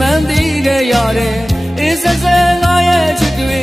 မှန်းသိခဲ့ရတယ်အေးဆက်ဆက်ငါရဲ့ချစ်တွေ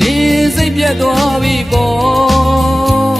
နေစိတ်ပြတ်သွားပြီပေါ့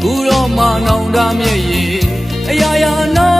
ဘူရောမနောင်တမြည့်ရီအရာရာနော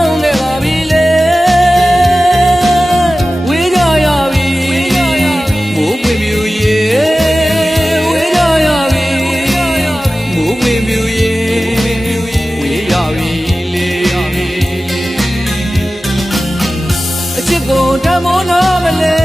ချစ်ကိုတမောနာမလဲ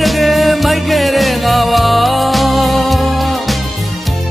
တကယ်မိုက်ခဲ့တဲ့ငါပါ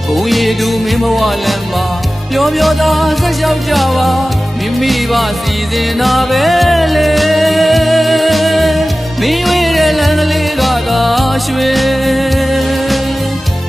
ဘုံရည်သူမင်းဘဝလမ်းမှာပျော်ပျော်သာဆက်လျှောက်ကြပါမိမိပါစီစဉ်တာပဲလေမိဝေးတဲ့လမ်းကလေးကသာရွှေ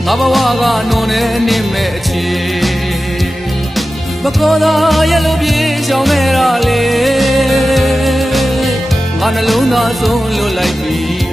ငါဘဝကနုံနေနေမဲ့အချီမကောသာရဲ့လိုပြေချောင်းခဲ့ရလေငါ နှလုံးသားဆုံးလွတ်လိုက်ပြီ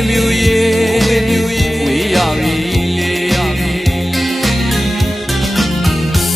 င့်မြူရေဝေးရပြီလေရပြီ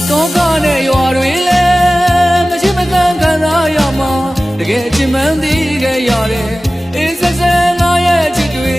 တောကနဲ့ရွာတွေလည်းမချစ်မဆန်းခံစားရမှာတကယ်ချစ်မှန်းသိခဲ့ရတယ်အေးဆက်ဆက်ငါရဲ့ချစ်တွေ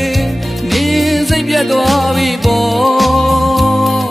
နေစိတ်ပြတ်သွားပြီပေါ့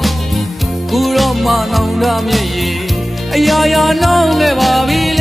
ကူရောမနောင်တမြည့်ရီအရာရာနောင်ခဲ့ပါပြီ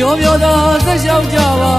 ပျော်ပျော်သာဆက်လျှောက်ကြပါ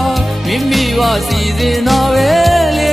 မိမိပါစီစဉ်တာပဲလေ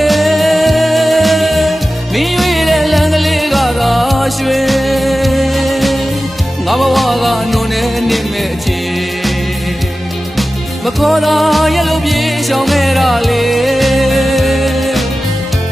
မိရွေတဲ့လမ်းကလေးကသာရွှေငါဘဝကနုံနေနေမဲ့အချေမခေါ်တာရဲ့လိုပြေရှောင်ခဲ့တာလေ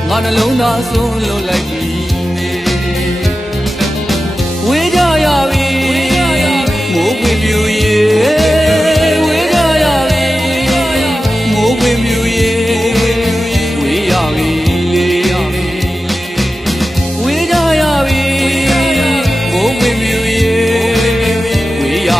ငါနှလုံးသားဆုံးလွတ်လိုက်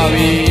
ကြ